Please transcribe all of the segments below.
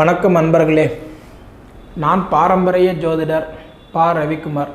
வணக்கம் அன்பர்களே நான் பாரம்பரிய ஜோதிடர் பா. ரவிக்குமார்.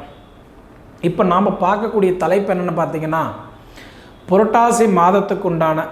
இப்போ நாம் பார்க்கக்கூடிய தலைப்பு என்னென்னு பார்த்தீங்கன்னா புரட்டாசி மாதத்துக்கு உண்டான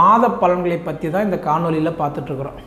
மாத பலன்களை பற்றி தான் இந்த காணொலியில் பார்த்துட்ருக்குறோம்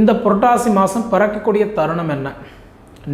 இந்த புரட்டாசி மாதம் பிறக்கக்கூடிய தருணம் என்ன?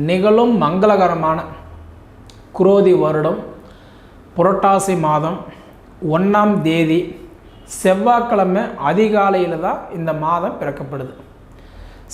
நிகழும் மங்களகரமான குரோதி வருடம் புரட்டாசி மாதம் ஒன்றாம் தேதி செவ்வாய்க்கிழமை அதிகாலையில் தான் இந்த மாதம் பிறக்கப்படுது.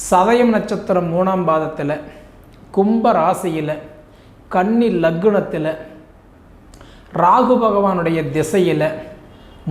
சதயம் நட்சத்திரம் மூணாம் பாதத்தில் கும்ப ராசியில் கன்னி லக்னத்தில் ராகு பகவானுடைய திசையில்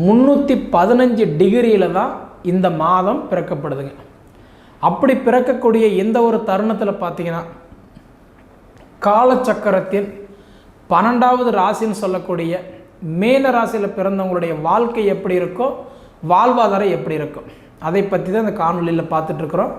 முந்நூற்றி பதினஞ்சு டிகிரியில் தான் இந்த மாதம் பிறக்கப்படுதுங்க. அப்படி பிறக்கக்கூடிய எந்த ஒரு தருணத்தில் பார்த்தீங்கன்னா காலச்சக்கரத்தின் பன்னெண்டாவது ராசின்னு சொல்லக்கூடிய மேல ராசியில் பிறந்தவங்களுடைய வாழ்க்கை எப்படி இருக்கோ வாழ்வாதாரம் எப்படி இருக்கும். அதை பற்றி தான் இந்த காணொலியில் பார்த்துட்ருக்குறோம்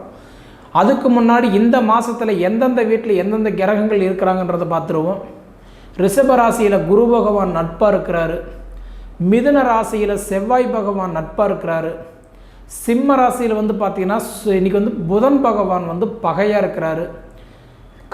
அதுக்கு முன்னாடி இந்த மாதத்தில் எந்தெந்த வீட்டில் எந்தெந்த கிரகங்கள் இருக்கிறாங்கன்றதை பார்த்துருவோம். ரிஷப ராசியில் குரு பகவான் நட்பாக இருக்கிறாரு. மிதுன ராசியில் செவ்வாய் பகவான் நட்பாக இருக்கிறாரு. சிம்ம ராசியில் வந்து பார்த்திங்கன்னா இன்றைக்கி வந்து புதன் பகவான் வந்து பகையாக இருக்கிறாரு.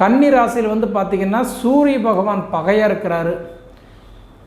கன்னி ராசியில் வந்து பார்த்திங்கன்னா சூரிய பகவான் பகையாக இருக்கிறாரு.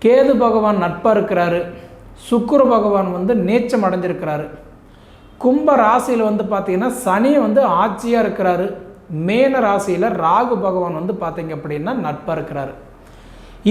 கேது பகவான் நட்பாக இருக்கிறாரு. சுக்குர பகவான் வந்து நேச்சம் அடைஞ்சிருக்கிறாரு. கும்ப ராசியில் வந்து பார்த்திங்கன்னா சனி வந்து ஆட்சியாக இருக்கிறாரு. மேன ராசியில் ராகு பகவான் வந்து பார்த்திங்க அப்படின்னா நட்பாக இருக்கிறாரு.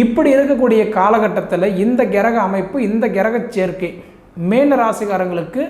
இப்படி இருக்கக்கூடிய காலகட்டத்தில் இந்த கிரக அமைப்பு இந்த கிரக சேர்க்கை மேன ராசிக்காரங்களுக்கு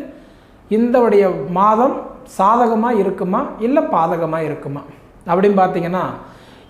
இந்தவுடைய மாதம் சாதகமாக இருக்குமா இல்லை பாதகமாக இருக்குமா? அப்படின்னு பார்த்தீங்கன்னா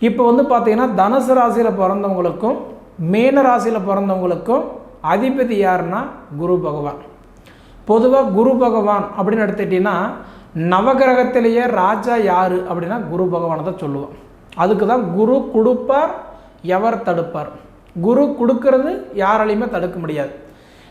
இப்போ வந்து பார்த்திங்கன்னா தனுசு ராசியில் பிறந்தவங்களுக்கும் மேன ராசியில் பிறந்தவங்களுக்கும் அதிபதி யாருன்னா குரு பகவான். பொதுவாக குரு பகவான் அப்படின்னு எடுத்துக்கிட்டிங்கன்னா நவகிரகத்திலேயே ராஜா யார் அப்படின்னா குரு பகவானை தான் சொல்லுவோம். அதுக்கு தான் குரு கொடுப்பார் எவர் தடுப்பார். குரு கொடுக்கறது யாராலையுமே தடுக்க முடியாது.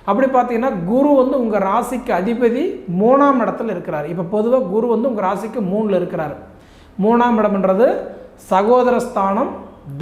அப்படி பார்த்தீங்கன்னா குரு வந்து உங்கள் ராசிக்கு அதிபதி மூணாம் இடத்துல இருக்கிறார். இப்போ பொதுவாக குரு வந்து உங்கள் ராசிக்கு மூணில் இருக்கிறார். மூணாம் இடம்ன்றது சகோதர ஸ்தானம்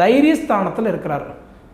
தைரியஸ்தானத்தில் இருக்கிறார்.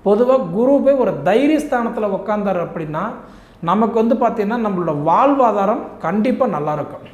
பொதுவாக குரு போய் ஒரு தைரியஸ்தானத்தில் உட்காந்தார் அப்படின்னா நமக்கு வந்து பார்த்திங்கன்னா நம்மளோட வாழ்வாதாரம் கண்டிப்பாக நல்லாயிருக்கும்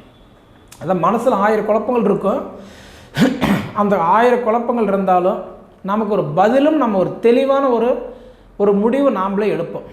அதான் மனசில் ஆயிரம் குழப்பங்கள் இருக்கும். அந்த ஆயிரம் குழப்பங்கள் இருந்தாலும் நமக்கு ஒரு பதிலும் நம்ம ஒரு தெளிவான ஒரு ஒரு முடிவு நாம்ளே எடுப்போம்.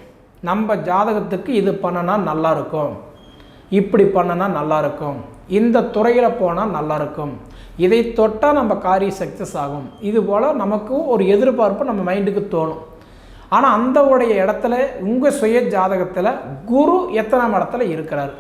நம்ம ஜாதகத்துக்கு இது பண்ணனா நல்லாயிருக்கும் இப்படி பண்ணனா நல்லாயிருக்கும் இந்த துறையில் போனால் நல்லாயிருக்கும் இதை தொட்டால் நம்ம காரியம் சக்ஸஸ் ஆகும். இது போல் நமக்கு ஒரு எதிர்பார்ப்பு நம்ம மைண்டுக்கு தோணும். ஆனால் அந்த உடைய இடத்துல உங்கள் சுய ஜாதகத்தில் குரு எத்தனாம் இடத்துல இருக்கிறாரு?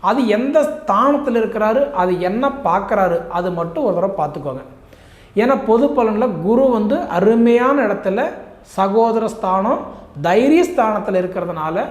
அது எந்த ஸ்தானத்தில் இருக்கிறாரு? அது என்ன பார்க்குறாரு? அது மட்டும் ஒரு தடவை பார்த்துக்கோங்க. ஏன்னா பொது பலனில் குரு வந்து அருமையான இடத்துல சகோதர ஸ்தானம் தைரிய ஸ்தானத்தில் இருக்கிறதுனால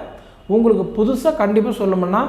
உங்களுக்கு புதுசாக கண்டிப்பாக சொல்லணும்னா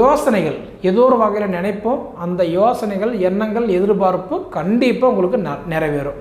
யோசனைகள் ஏதோ ஒரு வகையில் நினைப்போம். அந்த யோசனைகள் எண்ணங்கள் எதிர்பார்ப்பு கண்டிப்பாக உங்களுக்கு ந நிறைவேறும்.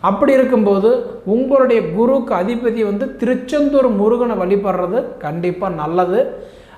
அப்படி இருக்கும்போது உங்களுடைய குருக்கு அதிபதி வந்து திருச்செந்தூர் முருகனை வழிபடுறது கண்டிப்பாக நல்லது.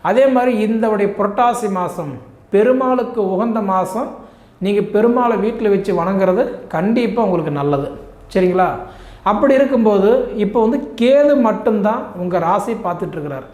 அதே மாதிரி இந்தவுடைய புரட்டாசி மாதம் பெருமாளுக்கு உகந்த மாதம் நீங்கள் பெருமாளை வீட்டில் வச்சு வணங்குறது கண்டிப்பாக உங்களுக்கு நல்லது. சரிங்களா? அப்படி இருக்கும்போது இப்போ வந்து கேது மட்டும்தான் உங்கள் ராசி பார்த்துட்ருக்கிறார்.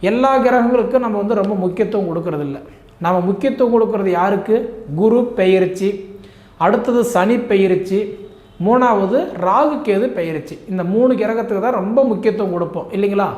எல்லா கிரகங்களுக்கும் நம்ம வந்து ரொம்ப முக்கியத்துவம் கொடுக்கறதில்ல. நம்ம முக்கியத்துவம் கொடுக்கறது யாருக்கு? குரு பெயர்ச்சி. அடுத்தது சனி பெயர்ச்சி. மூணாவது ராகு கேது பெயர்ச்சி. இந்த மூணு கிரகத்துக்கு தான் ரொம்ப முக்கியத்துவம் கொடுப்போம் இல்லைங்களா?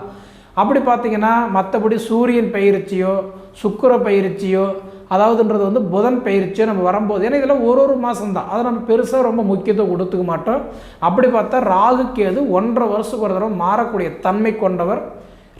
அப்படி பார்த்தீங்கன்னா மற்றபடி சூரியன் பயிற்சியோ சுக்கர பயிற்சியோ அதாவதுன்றது வந்து புதன் பயிற்சியோ நம்ம வரும்போது ஏன்னா இதெல்லாம் ஒரு ஒரு மாதம் தான் அதை நம்ம பெருசாக ரொம்ப முக்கியத்துவம் கொடுத்துக்க மாட்டோம். அப்படி பார்த்தா ராகு கேது ஒன்றரை வருஷத்துக்கு ஒரு தடவை மாறக்கூடிய தன்மை கொண்டவர்.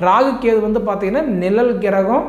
ராகு கேது வந்து பார்த்திங்கன்னா நிழல் கிரகம்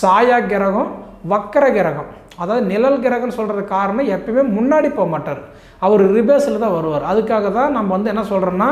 சாயா கிரகம் வக்கர கிரகம். அதாவது நிழல் கிரகம்னு சொல்கிறது காரணம் எப்பயுமே முன்னாடி போக மாட்டார். அவர் ரிபேஸில் தான் வருவார். அதுக்காக தான் நம்ம வந்து என்ன சொல்கிறோன்னா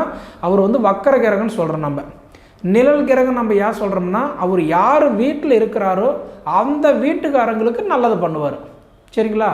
அவர் வந்து வக்கர கிரகம்னு சொல்கிறோம் நம்ம. நிழல் கிரகம் நம்ம யார் சொல்கிறோம்னா அவர் யார் வீட்டில் இருக்கிறாரோ அந்த வீட்டுக்காரங்களுக்கு நல்லது பண்ணுவார். சரிங்களா?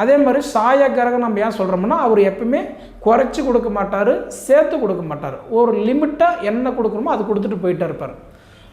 அதே மாதிரி சாய கிரகம் நம்ம ஏன் சொல்கிறோம்னா அவர் எப்பவுமே குறைச்சி கொடுக்க மாட்டார் சேர்த்து கொடுக்க மாட்டார். ஒரு லிமிட்டாக என்ன கொடுக்குறோமோ அது கொடுத்துட்டு போயிட்டே இருப்பார்.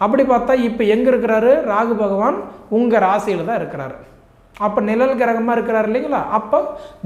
அப்படி பார்த்தா இப்போ எங்கே இருக்கிறாரு? ராகு பகவான் உங்கள் ராசியில் தான் இருக்கிறாரு. அப்போ நிழல் கிரகமாக இருக்கிறார் இல்லைங்களா? அப்போ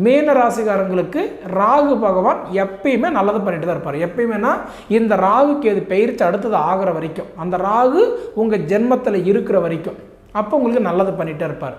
மீன ராசிக்காரங்களுக்கு ராகு பகவான் எப்பயுமே நல்லது பண்ணிட்டு தான் இருப்பார். எப்பயுமேனா இந்த ராகுக்கு எது பயிற்சி அடுத்தது ஆகிற வரைக்கும். அந்த ராகு உங்கள் ஜென்மத்தில் இருக்கிற வரைக்கும். அப்போ உங்களுக்கு நல்லது பண்ணிகிட்டே இருப்பார்.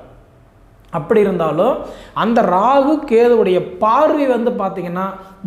அப்படி இருந்தாலும் அந்த ராகு கேதுவுடைய பார்வை வந்து பார்த்திங்கன்னா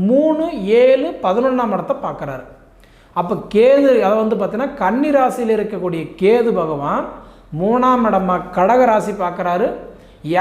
மூணு ஏழு பதினொன்றாம் இடத்தை பார்க்குறாரு அப்போ கேது அதை வந்து பார்த்தீங்கன்னா கன்னி ராசியில் இருக்கக்கூடிய கேது பகவான் மூணாம் இடமாக கடக ராசி பார்க்குறாரு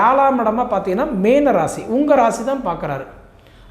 ஏழாம் இடமா பார்த்தீங்கன்னா மேன ராசி. உங்கள் ராசி தான் பார்க்குறாரு.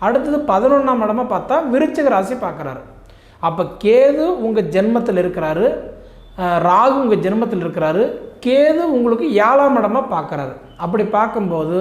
அடுத்தது பதினொன்றாம் இடமா பார்த்தா விருச்சிக ராசி பார்க்குறாரு. அப்போ கேது உங்கள் ஜென்மத்தில் இருக்கிறாரு. ராகு உங்கள் ஜென்மத்தில் இருக்கிறாரு. கேது உங்களுக்கு ஏழாம் இடமா பார்க்குறாரு. அப்படி பார்க்கும்போது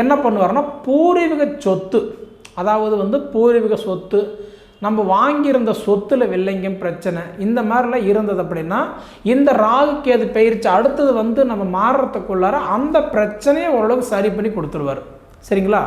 என்ன பண்ணுவார்னா பூர்வீக சொத்து அதாவது வந்து பூர்வீக சொத்து நம்ம வாங்கியிருந்த சொத்துல வில்லைங்கும் பிரச்சனை. இந்த மாதிரிலாம் இருந்தது அப்படின்னா இந்த ராகு கேது பயிற்சி அடுத்தது வந்து நம்ம மாறுறதுக்குள்ளார அந்த பிரச்சனையை ஓரளவுக்கு சரி பண்ணி கொடுத்துருவார். சரிங்களா?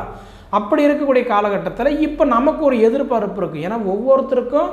அப்படி இருக்கக்கூடிய காலகட்டத்தில் இப்போ நமக்கு ஒரு எதிர்பார்ப்பு இருக்கும் ஏன்னா ஒவ்வொருத்தருக்கும்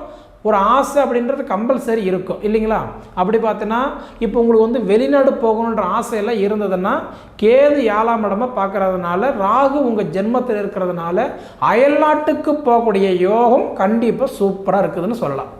ஒரு ஆசை அப்படின்றது கம்பல்சரி இருக்கும். இல்லைங்களா? அப்படி பார்த்தீங்கன்னா இப்போ உங்களுக்கு வந்து வெளிநாடு போகணுன்ற ஆசையெல்லாம் இருந்ததுன்னா கேது ஏழாம் இடமா பார்க்கறதுனால ராகு உங்கள் ஜென்மத்தில் இருக்கிறதுனால அயல்நாட்டுக்கு போகக்கூடிய யோகம் கண்டிப்பாக சூப்பராக இருக்குதுன்னு சொல்லலாம்.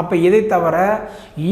அப்போ இதை தவிர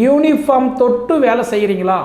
யூனிஃபார்ம் தொட்டு வேலை செய்கிறீங்களா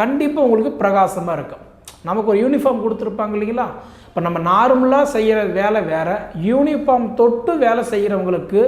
கண்டிப்பாக உங்களுக்கு பிரகாசமாக இருக்கும். நமக்கு ஒரு யூனிஃபார்ம் கொடுத்துருப்பாங்க இல்லைங்களா? இப்போ நம்ம நார்மலாக செய்கிற வேலை வேறு யூனிஃபார்ம் தொட்டு வேலை செய்கிறவங்களுக்கு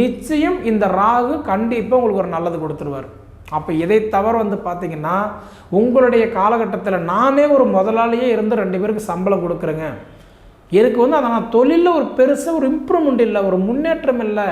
நிச்சயம் இந்த ராகு கண்டிப்பாக உங்களுக்கு ஒரு நல்லது கொடுத்துருவார். அப்போ இதை தவிர வந்து பார்த்தீங்கன்னா உங்களுடைய காலகட்டத்தில் நானே ஒரு முதலாளியே இருந்து ரெண்டு பேருக்கு சம்பளம் கொடுக்குறேங்க. எனக்கு வந்து அதை நான் தொழிலில் ஒரு பெருசாக ஒரு இம்ப்ரூவ்மெண்ட் இல்லை ஒரு முன்னேற்றம் இல்லை.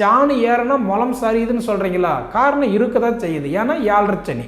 ஜானு ஏறனா மலம் சரியுதுன்னு சொல்கிறீங்களா காரணம் இருக்க தான் செய்யுது. ஏன்னா ஏழரை சனி.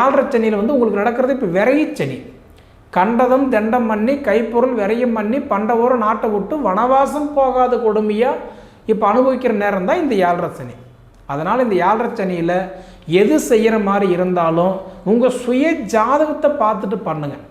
ஏழரை சனியில் வந்து உங்களுக்கு நடக்கிறது இப்போ விரைய சனி. கண்டதும் தண்டம் பண்ணி கைப்பொருள் விரையும் பண்ணி பண்டவோர நாட்டை விட்டு வனவாசம் போகாத கொடுமையாக இப்போ அனுபவிக்கிற நேரம் தான் இந்த ஏழரை சனி அதனால் இந்த ஏழரை சனியில் எது செய்கிற மாதிரி இருந்தாலும் உங்கள் சுய ஜாதகத்தை பார்த்துட்டு பண்ணுங்கள்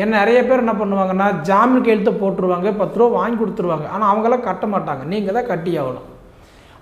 ஏன்னா நிறைய பேர் என்ன பண்ணுவாங்கன்னா ஜாமீன் கையெழுத்து போட்டுருவாங்க பத்து ரூபா வாங்கி கொடுத்துருவாங்க. ஆனால் அவங்களாம் கட்ட மாட்டாங்க. நீங்கள் தான் கட்டி ஆகணும்.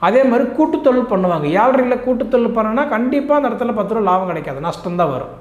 அதே மாதிரி கூட்டுத்தொழில் பண்ணுவாங்க. ஏழரையில் கூட்டுத்தொழில் பண்ணனா கண்டிப்பாக அந்த இடத்துல பத்து ரூபா லாபம் கிடைக்காது. நஷ்டம் தான் வரும்.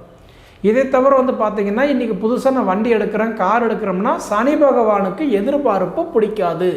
இதே தவிர வந்து பார்த்தீங்கன்னா இன்றைக்கி புதுசாக நான் வண்டி எடுக்கிறேன் கார் எடுக்கிறோம்னா சனி பகவானுக்கு எதிர்பார்ப்பு பிடிக்காது.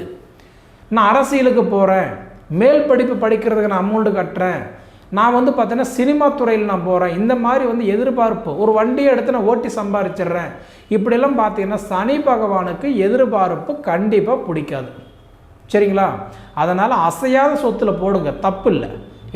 நான் அரசியலுக்கு போகிறேன் மேல் படிப்பு படிக்கிறதுக்கு நான் அமௌண்ட்டு கட்டுறேன் நான் வந்து பார்த்தீங்கன்னா சினிமா துறையில் நான் போகிறேன் இந்த மாதிரி வந்து எதிர்பார்ப்பு. ஒரு வண்டியை எடுத்து நான் ஓட்டி சம்பாரிச்சிடுறேன். இப்படியெல்லாம் பார்த்தீங்கன்னா சனி பகவானுக்கு எதிர்பார்ப்பு கண்டிப்பாக பிடிக்காது. சரிங்களா? அதனால் அசையாத சொத்தில் போடுங்க தப்பு இல்லை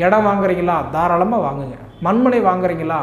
இடம் வாங்குறீங்களா? தாராளமாக வாங்குங்க. மண்மனை வாங்குறீங்களா?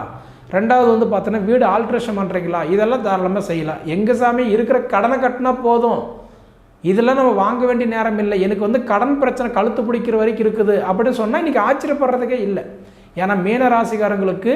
ரெண்டாவது வந்து பார்த்தோன்னா வீடு ஆல்ட்ரேஷன் பண்ணுறீங்களா இதெல்லாம் தாராளமாக செய்யலாம். எங்கள் சாமி இருக்கிற கடனை கட்டினா போதும். இதெல்லாம் நம்ம வாங்க வேண்டிய நேரம் இல்லை. எனக்கு வந்து கடன் பிரச்சனை கழுத்து பிடிக்கிற வரைக்கும் இருக்குது அப்படின்னு சொன்னால் இன்றைக்கி ஆச்சரியப்படுறதுக்கே இல்லை. ஏன்னா மீன ராசிக்காரங்களுக்கு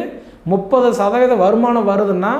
முப்பது சதவீத வருமானம் வருதுன்னா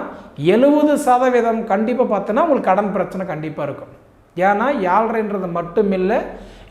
எழுபது சதவீதம் கண்டிப்பாக பார்த்தோன்னா உங்களுக்கு கடன் பிரச்சனை கண்டிப்பாக இருக்கும். ஏன்னா யாழ்றைன்றது மட்டும் இல்லை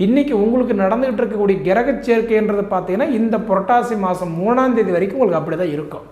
இன்றைக்கி உங்களுக்கு நடந்துகிட்டு இருக்கக்கூடிய கிரக சேர்க்கைன்றது பார்த்தீங்கன்னா இந்த புரட்டாசி மாதம் மூணாம் தேதி வரைக்கும் உங்களுக்கு அப்படி தான் இருக்கும்.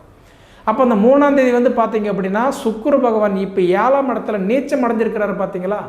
அப்போ அந்த மூணாம் தேதி வந்து பார்த்தீங்க அப்படின்னா சுக்குரு பகவான் இப்போ ஏழாம் இடத்துல நீச்சம் அடைஞ்சிருக்கிறாரு பார்த்தீங்களா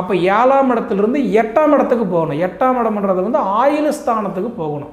அப்போ ஏழாம் இடத்துலேருந்து எட்டாம் இடத்துக்கு போகணும். எட்டாம் இடம்ன்றது வந்து ஆயுள் ஸ்தானத்துக்கு போகணும்.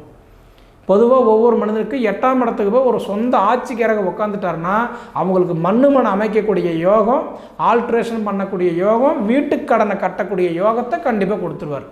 பொதுவாக ஒவ்வொரு மனிதனுக்கும் எட்டாம் இடத்துக்கு போய் ஒரு சொந்த ஆட்சிக்காரங்க உட்காந்துட்டாருன்னா அவங்களுக்கு மண்ணு மண் அமைக்கக்கூடிய யோகம் ஆல்ட்ரேஷன் பண்ணக்கூடிய யோகம் வீட்டுக் கடனை கட்டக்கூடிய யோகத்தை கண்டிப்பாக கொடுத்துருவார்.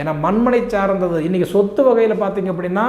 ஏன்னா மண்மனை சார்ந்தது. இன்றைக்கி சொத்து வகையில் பார்த்தீங்க அப்படின்னா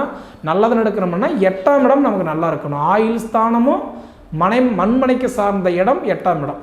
நல்லது நடக்கணும்னா எட்டாம் இடம் நமக்கு நல்லா இருக்கணும். ஆயுள் ஸ்தானமும் மனை மண்மனைக்கு சார்ந்த இடம் எட்டாம் இடம்.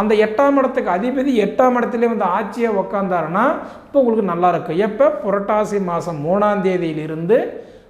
அந்த எட்டாம் இடத்துக்கு அதிபதி எட்டாம் இடத்துல வந்து ஆட்சியாக உக்காந்தாருன்னா இப்போ உங்களுக்கு நல்லா இருக்கும். எப்போ? புரட்டாசி மாதம் மூணாம் தேதியிலிருந்து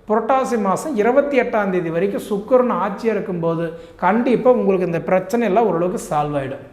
புரட்டாசி மாதம் இருபத்தி எட்டாம் தேதி வரைக்கும் சுக்கரன் ஆட்சியாக இருக்கும்போது கண்டிப்பாக உங்களுக்கு இந்த பிரச்சனை எல்லாம் ஓரளவுக்கு சால்வ் ஆகிடும்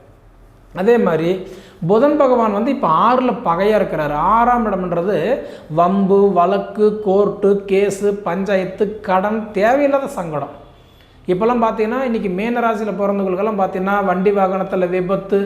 அதே மாதிரி புதன் பகவான் வந்து இப்போ ஆறில் பகையாக இருக்கிறார். ஆறாம் இடம்ன்றது வம்பு வழக்கு கோர்ட்டு கேஸு பஞ்சாயத்து கடன் தேவையில்லாத சங்கடம். இப்போல்லாம் பார்த்தீங்கன்னா இன்றைக்கி மீனராசியில் பிறந்தவங்களுக்கெல்லாம் பார்த்தீங்கன்னா வண்டி வாகனத்தில் விபத்து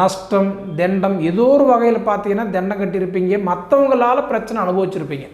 நஷ்டம் தண்டம் ஏதோ ஒரு வகையில் பார்த்தீங்கன்னா தண்டம் கட்டியிருப்பீங்க. மற்றவங்களால் பிரச்சனை அனுபவிச்சிருப்பீங்க.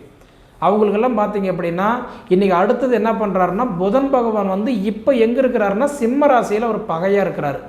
அவங்களுக்கெல்லாம் பார்த்தீங்க அப்படின்னா இன்றைக்கி அடுத்தது என்ன பண்ணுறாருன்னா புதன் பகவான் வந்து இப்போ எங்கே இருக்கிறாருன்னா சிம்ம ராசியில் ஒரு பகையாக இருக்கிறாரு.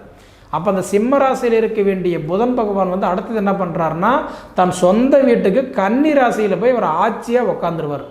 அப்போ அந்த சிம்ம ராசியில் இருக்க வேண்டிய புதன் பகவான் வந்து அடுத்தது என்ன பண்ணுறாருன்னா தன் சொந்த வீட்டுக்கு கன்னி ராசியில் போய் ஒரு ஆட்சியாக உட்காந்துருவார்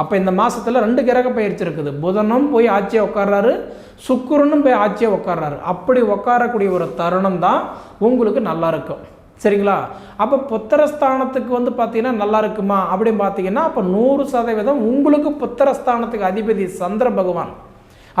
அப்போ இந்த மாதத்தில் ரெண்டு கிரக பயிற்சி இருக்குது. புதனும் போய் ஆட்சியாக உட்கார்றாரு சுக்கிரனும் போய் ஆட்சியாக உட்கார்றாரு அப்படி உட்காரக்கூடிய ஒரு தருணம் தான் உங்களுக்கு நல்லா இருக்கும். சரிங்களா? அப்போ புத்திரஸ்தானத்துக்கு வந்து பார்த்தீங்கன்னா நல்லா இருக்குமா? அப்படின்னு பார்த்தீங்கன்னா அப்போ நூறு சதவீதம் உங்களுக்கு புத்திரஸ்தானத்துக்கு அதிபதி சந்திர பகவான்.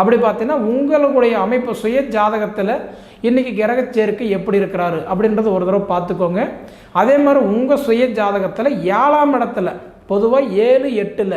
அப்படி பார்த்தீங்கன்னா உங்களுடைய அமைப்பு சுய ஜாதகத்தில் இன்றைக்கி கிரக சேர்க்கை எப்படி இருக்கிறாரு அப்படின்றது ஒரு தடவை பார்த்துக்கோங்க. அதே மாதிரி உங்கள் சுய ஜாதகத்தில் ஏழாம் இடத்துல பொதுவாக ஏழு எட்டில்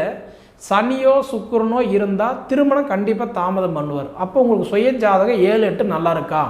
சனியோ சுக்கிரனோ இருந்தால் திருமணம் கண்டிப்பாக தாமதம் பண்ணுவார். அப்போ உங்களுக்கு சுய ஜாதகம் ஏழு எட்டு நல்லா இருக்கா?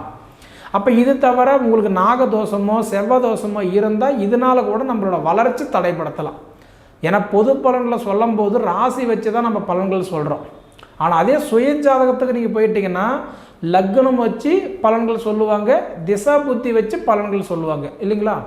அப்போ இது தவிர உங்களுக்கு நாகதோஷமோ செவ்வதோஷமோ இருந்தால் இதனால் கூட நம்மளோட வளர்ச்சி தடைப்படுத்தலாம் ஏன்னா பொது பலன்களை சொல்லும்போது ராசி வச்சு தான் நம்ம பலன்கள் சொல்கிறோம் ஆனால் அதே சுய ஜாதகத்துக்கு நீங்கள் போயிட்டீங்கன்னா லக்னம் வச்சு பலன்கள் சொல்லுவாங்க திசா புத்தி வச்சு பலன்கள் சொல்லுவாங்க. இல்லைங்களா?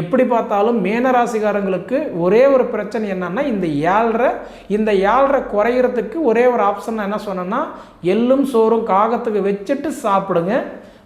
எப்படி பார்த்தாலும் மேனராசிகாரங்களுக்கு ஒரே ஒரு பிரச்சனை என்னன்னா இந்த ஏழரை இந்த ஏழரை குறையிறதுக்கு ஒரே ஒரு ஆப்ஷன் என்ன சொன்னேன்னா எள்ளும் சோறும் காகத்துக்கு வச்சுட்டு சாப்பிடுங்க.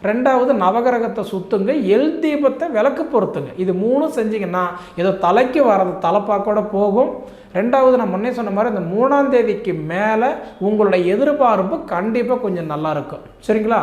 ரெண்டாவது நவகிரகத்தை சுத்துங்க எல் தீபத்தை விளக்கு பொறுத்துங்க இது மூணும் செஞ்சிங்கன்னா ஏதோ தலைக்கு வர்றது தலைப்பாக்கோட போகும். ரெண்டாவது நான் முன்னே சொன்ன மாதிரி இந்த மூணாம் தேதிக்கு மேலே உங்களுடைய எதிர்பார்ப்பு கண்டிப்பாக கொஞ்சம் நல்லா இருக்கும். சரிங்களா?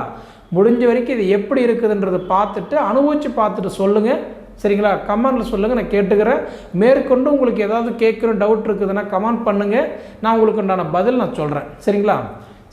முடிஞ்ச வரைக்கும் இது எப்படி இருக்குதுன்றது பார்த்துட்டு அனுபவித்து பார்த்துட்டு சொல்லுங்கள் சரிங்களா? கமெண்டில் சொல்லுங்கள் நான் கேட்டுக்கிறேன். மேற்கொண்டு உங்களுக்கு ஏதாவது கேட்குற டவுட் இருக்குதுன்னா கமெண்ட் பண்ணுங்கள் நான் உங்களுக்கு உண்டான பதில் நான் சொல்கிறேன் சரிங்களா?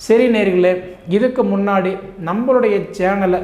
சரி நேர்களே இதுக்கு முன்னாடி நம்மளுடைய சேனலை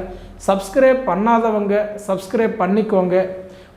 சப்ஸ்கிரைப் பண்ணாதவங்க சப்ஸ்கிரைப் பண்ணிக்கோங்க.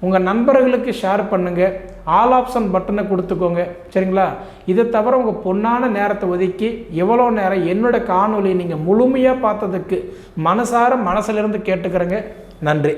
உங்கள் நண்பர்களுக்கு ஷேர் பண்ணுங்கள் ஆல் ஆப்ஷன் பட்டனை கொடுத்துக்கோங்க. சரிங்களா? இதை தவிர உங்கள் பொன்னான நேரத்தை ஒதுக்கி எவ்வளோ நேரம் என்னோடய காணொலியை நீங்கள் முழுமையாக பார்த்ததுக்கு மனசார மனசிலிருந்து கேட்டுக்கிறேங்க. நன்றி.